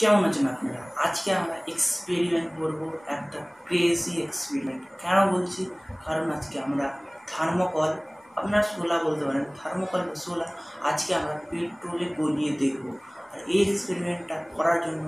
কেমন আছেন আপনারা? আজকে আমরা এক্সপেরিমেন্ট করব, একটা ক্রেজি এক্সপেরিমেন্ট কেন বলছি? কারণ আজকে আমরা থার্মোকল আপনারা সোলা বলতে পারেন থার্মোকল বা সোলা আজকে আমরা পেট্রোলে গলিয়ে দেখব। আর এই এক্সপেরিমেন্টটা করার জন্য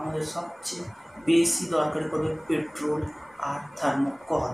আমাদের সবচেয়ে বেশি দরকার পড়বে পেট্রোল আর থার্মোকল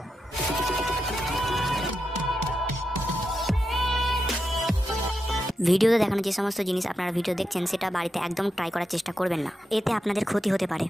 ভিডিওতে দেখানো যে সমস্ত জিনিস আপনারা ভিডিও দেখছেন, সেটা বাড়িতে একদম ট্রাই করার চেষ্টা করবেন না। এতে আপনাদের ক্ষতি হতে পারে।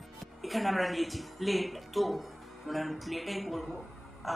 এখানে আমরা নিয়েছি প্লেট তো আমরা প্লেটেই করব।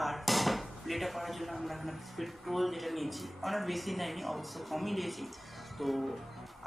আর প্লেটে করার জন্য আমরা এখানে পেট্রোল যেটা নিয়েছি, অনেক বেশি নেয়নি অবশ্য কমই নিয়েছি তো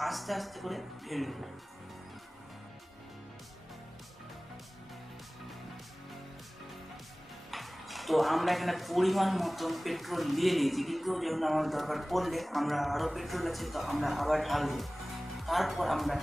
আস্তে আস্তে করে ঢেলে তো আমরা এখানে পরিমাণ মতো পেট্রোল দিয়ে নিয়েছি কিন্তু যখন আমার দরকার পড়লে আমরা আরও পেট্রোল আছে, তো আমরা আবার ঢালবো তারপর আমরা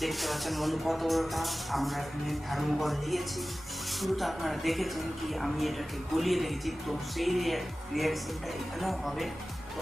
দেখতে পাচ্ছেন বন্ধু কত বড়টা আমরা এখানে থার্মোকল দিয়েছি শুরু তো আপনারা দেখেছেন কি আমি এটাকে গলিয়ে রেখেছি, তো সেই রিয়াকশনটা এখানেও হবে। তো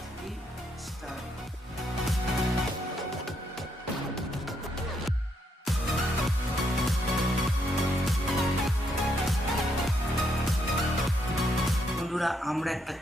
বন্ধুরা আমরা একটা,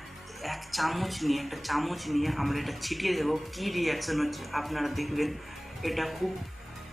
এক চামচ নিয়ে, একটা চামচ নিয়ে আমরা এটা ছিটিয়ে দেবো। কী রিয়াকশন হচ্ছে আপনারা দেখবেন? এটা খুব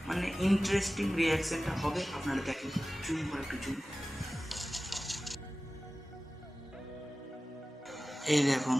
মানে ইন্টারেস্টিং রিয়াকশনটা হবে, আপনারা দেখেন। জুম করে একটু জুম। এই দেখুন।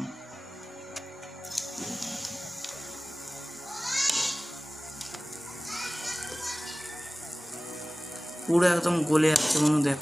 পুরো একদম গলে যাচ্ছে বন্ধু দেখ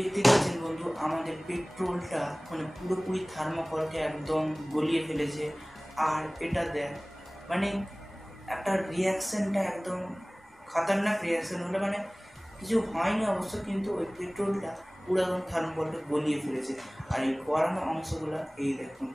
দেখতে পাচ্ছেন বন্ধু, আমাদের পেট্রোলটা মানে পুরোপুরি থার্মোকলকে একদম গলিয়ে ফেলেছে। আর এটা দেখ মানে একটা রিয়াকশানটা একদম খতরনাক রিয়াকশান হলে মানে কিছু হয়নি অবশ্য, কিন্তু ওই পেট্রোলটা পুরো একদম থার্মোকলটা গলিয়ে ফেলেছে। আর এই গড়ানো অংশগুলো, এই দেখুন।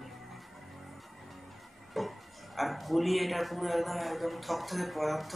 আর গলিয়ে এটা পুরো একদম একদম থকথকে পদার্থ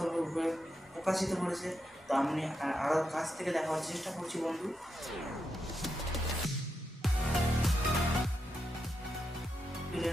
প্রকাশিত করেছে। তো আমি আ- আরও কাছ থেকে দেখার চেষ্টা করছি বন্ধু।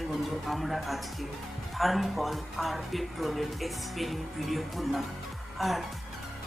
বন্ধু, আমরা আজকে থার্মোকল আর পেট্রোলের এক্সপেরিমেন্ট ভিডিও করলাম। আর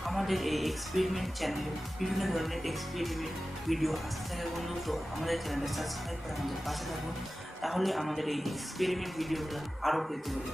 আমাদের এই এক্সপেরিমেন্ট চ্যানেলে বিভিন্ন ধরনের এক্সপেরিমেন্ট ভিডিও আসতে থাকে বন্ধু। তো আমাদের চ্যানেলটা সাবস্ক্রাইব করে আমাদের পাশে থাকুন। তাহলে আমাদের এই এক্সপেরিমেন্ট ভিডিওগুলো আরও পেতে হবে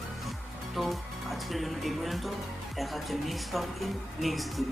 তো আজকের জন্য এই পর্যন্ত। দেখা হচ্ছে নেক্সট টপিকে নেক্সট দিন।